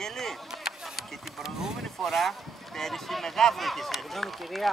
Βαγγέλη, και την προηγούμενη φορά, πέρυσι με γάβρο είχες έρθεις. κυρία.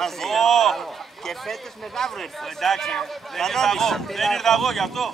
Μαζί. Ω. Και φέτος με γάβρο ήρθες. Εντάξει, δεν ήρθα Κανόνισα. εγώ. Δεν ήρθα εγώ γι' αυτό.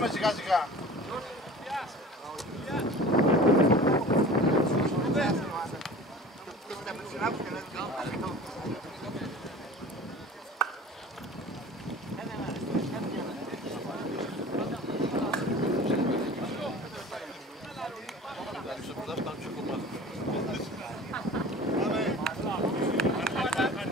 much you guys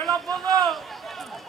Έλα από εδώ!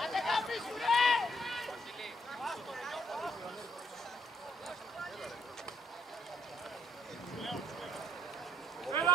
Έλα από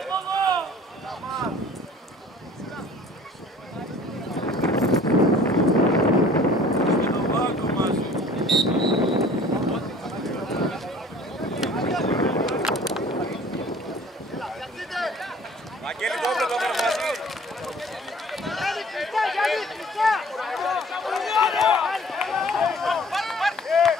εδώ!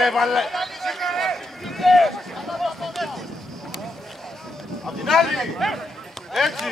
Κύριε Βαλέ! Απ' την άλλη! Έτσι!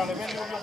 Ανεβαίνει λίγο πιο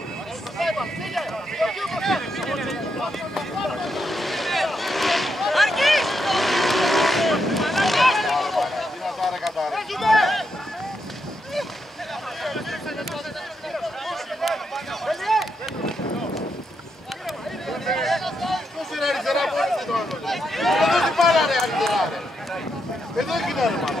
Εδώ εκείνα ρε μάνα.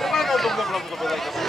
Δεν πάει να το βλέπω αυτό το παιδάκι. Κάτω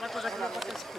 Gracias.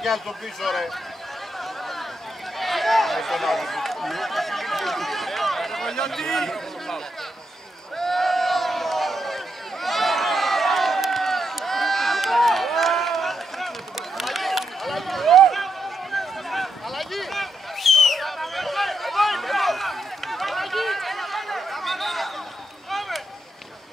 Κι άλλο το πίσω ρε. Έλα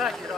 Μπορεί να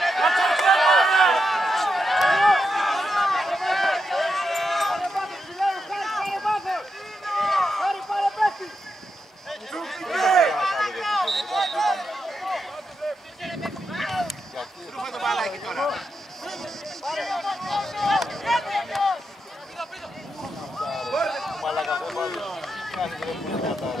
που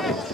είναι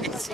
Τι πες.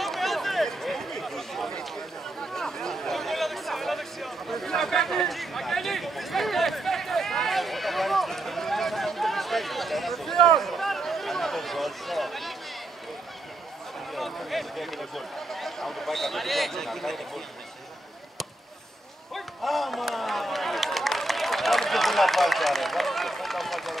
Πάμε και πολλά φάλτσα, ρε. Πάμε και πολλά φάλτσα, ρε.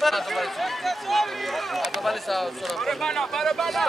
Πάρε το βάλεις. Να το βάλεις στον Πάρε μπάλα, πάρε μπάλα.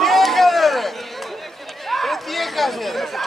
Τι έκανε ρε! Ρε τι έκανε ρε! Μαλάκα τι έκασε!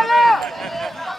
Έλα,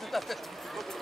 τι τι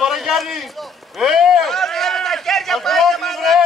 Μπράβο ρε Γιάννη! Ε! Τα χέρια Τα πάρε τρώνεις, ρε!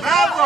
Μπράβο!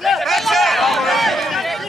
Ρε Ηλία δεξιά ρε Ηλία, είναι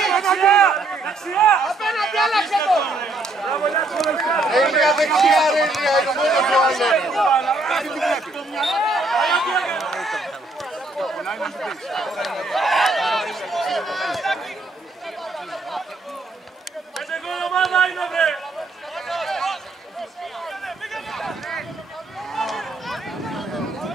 μόνος ο άλλος.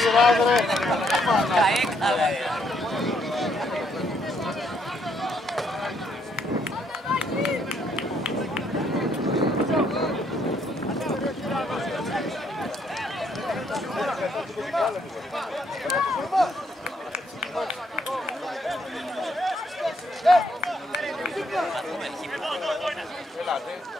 Σειράς, ρε.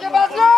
Δεν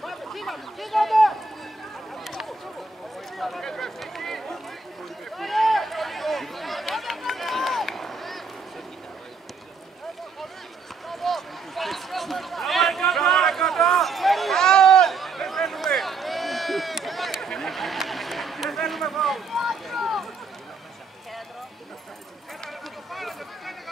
Πάμε, πήγαμε, πήγαμε!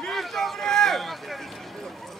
Μύρτο βρε!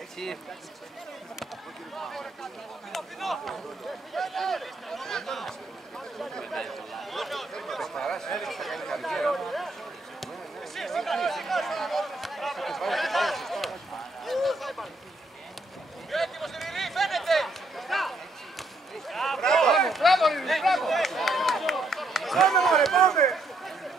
Εκεί. Εκεί.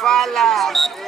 Fala!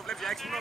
το βλέπεις για έξυπνο.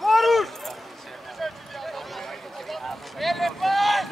Χώρους! Έλε πας!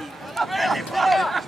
Έλε πας!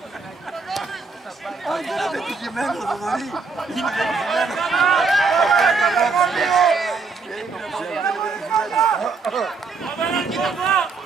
Όχι, δεν είναι πετυχημένο το δωρή. Είναι πετυχημένο. Είναι πετυχημένο. Είναι πετυχημένο.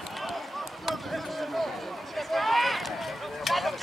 Κάνει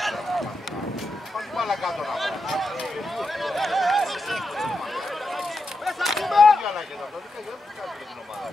για την ομάδα.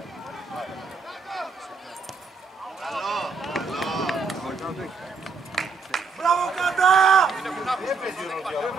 Μπράβο κατά! Δεν παίζει ρόλο. Δεν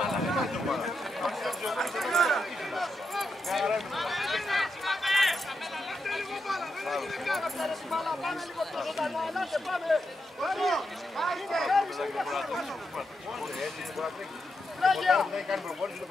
έχει κάνει προπόνηση, δεν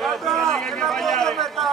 προετοιμασία.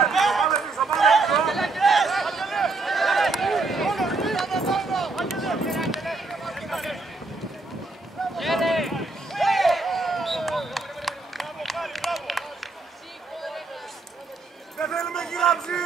Πώς καλά δεν είναι. Μπράβο ρε Γιάννη! Μπράβο ρε Γιάννη! Δεν θέλουμε γυράψη!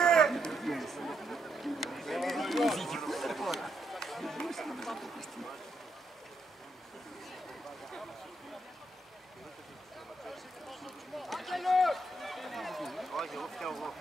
Όχι, εγώ φταίω εγώ.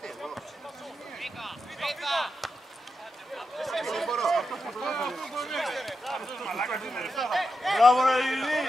Δεν μπορώ. Μπράβο ρε Ειρήνη!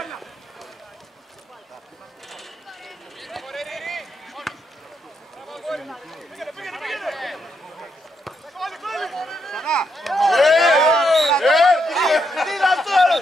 Τι είναι αυτό ρε!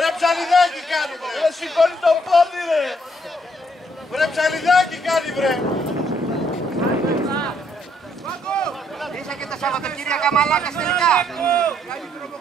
Ρε ψαλιδάκι κάνει βρε! Δεν σηκώνει το πόδι ρε! Βρε ψαλιδάκι κάνει βρε! Είσαι και τα Σαββατοκύριακα μαλάκας τελικά.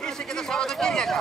Είσαι και τα Σαββατοκύριακα.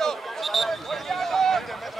¡Ollano!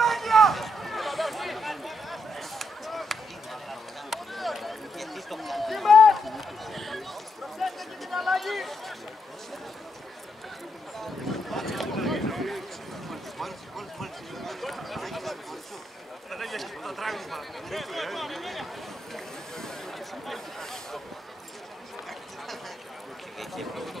ってうこ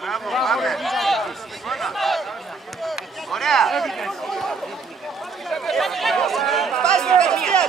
Μπράβο, πάμε. Ωραία. Πάει στην κατευθείαν.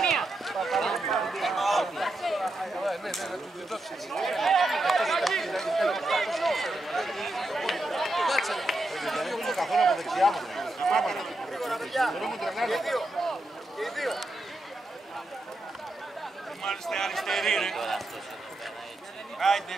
Δεν είναι καθόλου από δεξιά μου. Πάμε. Τώρα μου τρελάνε. Μάλιστα αριστερή ρε. Άιντε.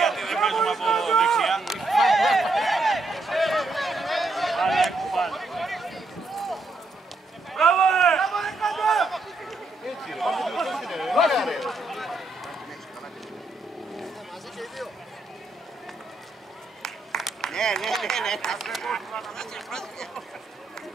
Γιατί δεν παίζουμε από δεξιά. Αλλά έχουν πάλι. Ναι, ναι, ναι, ναι.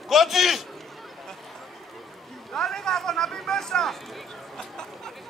Κότσις! Κάνε κάπου να μπει μέσα.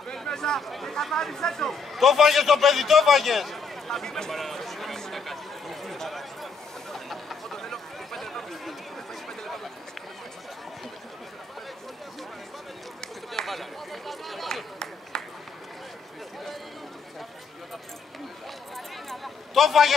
Μπες μέσα και καθάρισέ το. Το φάγες το παιδί, το φάγες!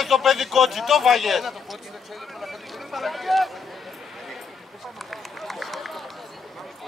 Το φάγες το παιδί κότσι, το φάγες!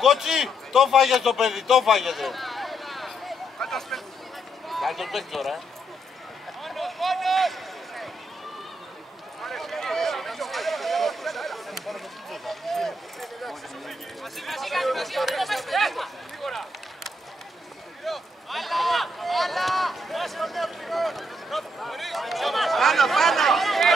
Κότσι, το φάγες το παιδί, το φάγες. ρε. Κάνε τον παίκτη τώρα.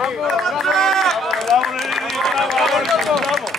Μπράβο, Λελίδη, μπράβο, μπράβο, μπράβο.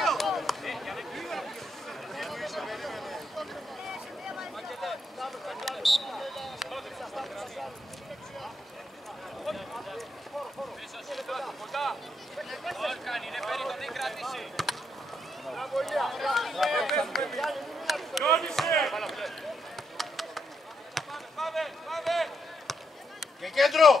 Και κέντρο!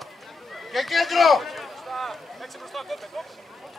Και κέντρο!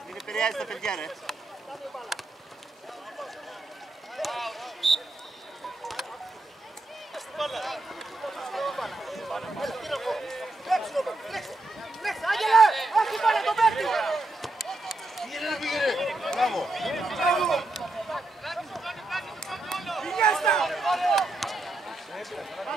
Μην επηρεάζει τα παιδιά, ρε. Πήγαινε, πήγαινε! Μπράβο!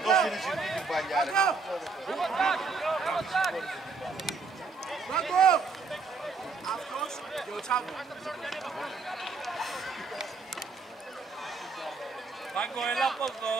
Δώσε είναι συνθήκη την παλιά, ρε. Πάγκο, έλα από εδώ.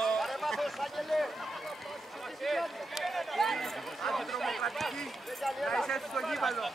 Να είσαι στο γήπεδο.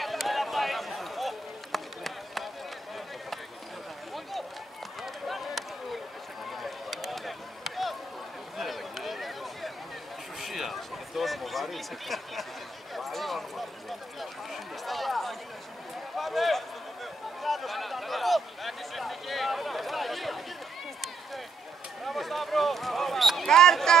Κάρτα!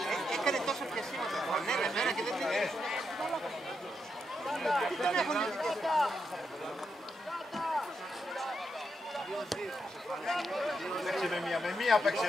Ε, Έκανε τόσο πιασίματα. Ναι, ρε, μέρα και δεν είναι. Παίξε με μία, με μία παίξε.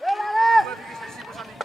Έλα ρε!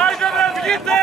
Άιντε ρε, βγείτε!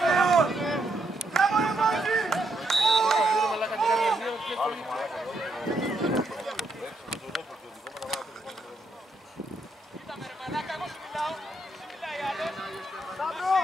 Ρε Μαλάκα, εγώ σου μιλάω. Σου μιλάει άλλος. Σταυρό!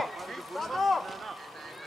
Σταυρό!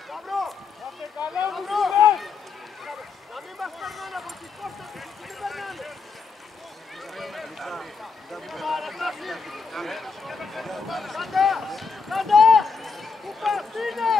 Σταυρό! Να σε καλά μου μιλάς! Να μην μας περνάνε από τη κόρτα του, μην περνάνε. Κάντα! Κάντα! Που πας είναι!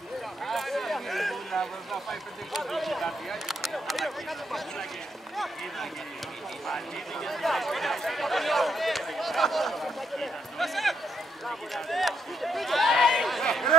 Ρε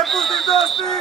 που στην τόστη!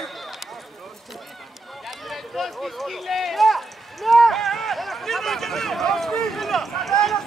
Έλα,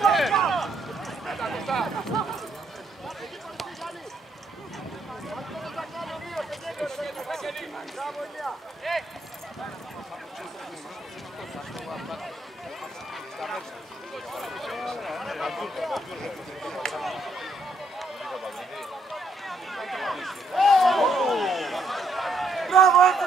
έτσι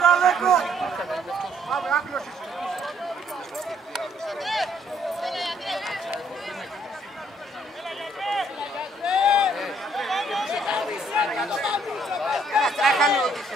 να λέγω! Πάμε, Άγγλος είσαι. Καλά, τράχα λίγο τη σιτάρα, άντε. Τζάμπα θα του πάρει την πεντάρι. Μπράβο, Αλέκο!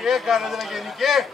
Τι έκανε, δεν γενικέ.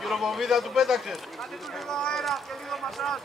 Κύριο Βομβίδα του πέταξες. Κάντε του λίγο αέρα και λίγο μασάζ.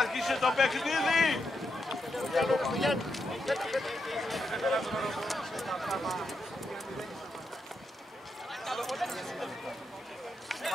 Άρχισε το παιχνίδι.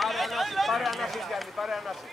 Πάρε ανάση, πάρε ανάση, Γιάννη, πάρε ανάση.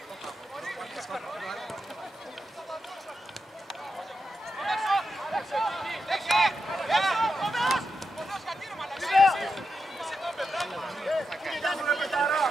Γεια σου, ρε πεταρά!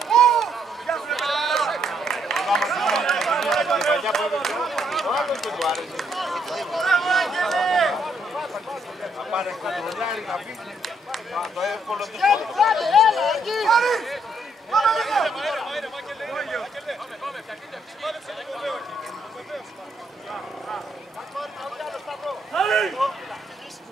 Γεια σου, ρε πεταρά! Μπράβο, Άγγελε! Θα πάρε κοντρολάρι να πει. Το εύκολο δεν Γιάννη, πάτε, έλα, εκεί! Πάρε! Πάμε λίγο!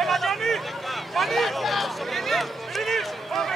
Έλα, Γιάννη! Γιάννη! Ειρήνης! Πάμε!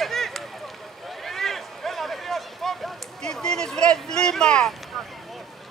Ειρήνης! Έλα, δεν χρειάζεται, πάμε! Τι δίνεις βρε βλήμα.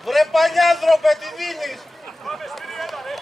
Βρε παλιάνθρωπε, τι δίνεις. Πάμε, Σπύρι, έλα, ρε!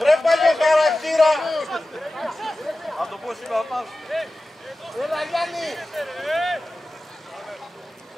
Βρε παλιό χαρακτήρα. Έλα Γιάννη.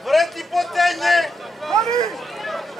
Βρε τι ποτένιε. Πάρει!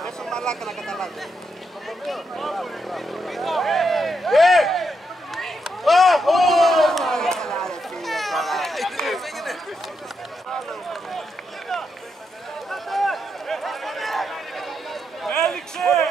Όσο μαλάκα να καταλάβεις. Ε! Α, ω!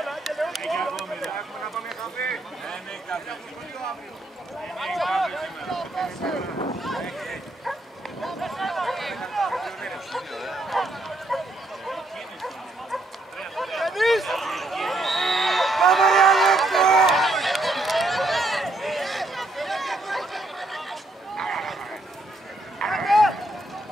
Καλά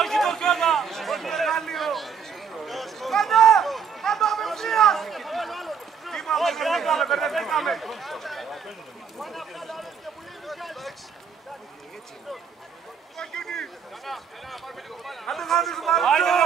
Όχι το κόμμα! Όχι το εργαλείο! Κάντε! Κάντε απευθείας! Όχι, όχι, μπερδευτήκαμε! Άντε γάμι του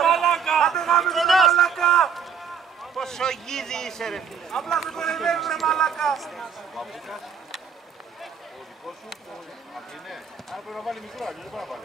μαλακά! Άντε γάμι του μαλακά! Πόσο γίδι είσαι ρε! Απλά σε κορυδεύει ρε μαλακά! Αυτή είναι. Άρα πρέπει να βάλει μικρό, αλλιώς δεν μπορεί να βάλει.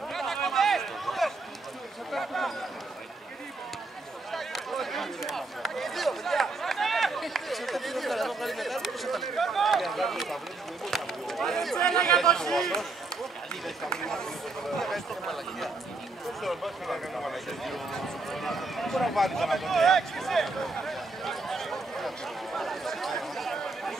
Μπορεί να βάλει τα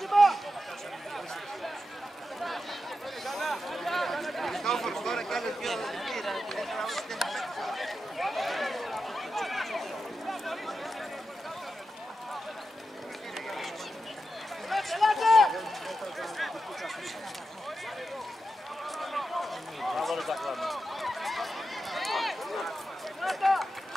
Alagi!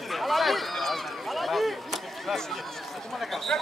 Alagi! Alagi!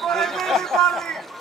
Alagi! Alagi!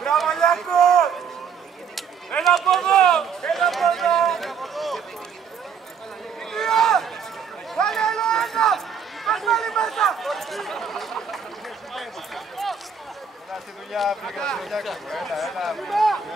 Μπράβο, Λιάκο! Ένα από εδώ! Ένα από εδώ! Ηλία! Βάλε άλλο ένα! Μας βάλει μέσα! Έλα στη δουλειά, πήγα στη δουλειά ξύγω. Έλα, έλα.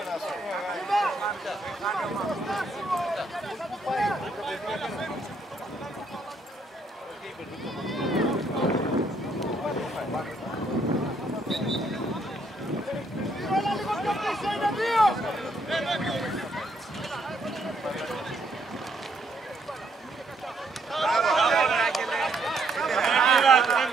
Έλα, σου. Έλα.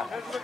야.